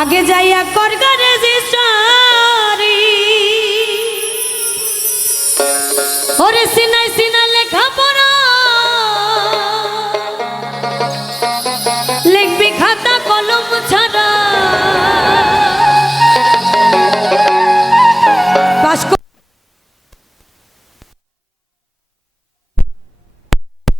আগে যাইয়া করগা রেজিস্টারি ওরে সিনাই সিনা লেখা পড়া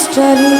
মাস্টারি।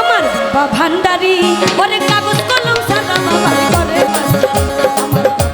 আমার বাবা ভান্ডারি ওরে কাগজ কলম সালাম আমার করে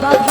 বাবা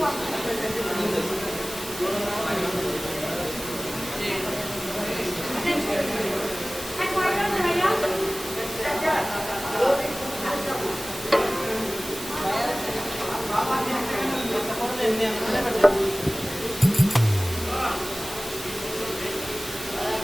Спасибо.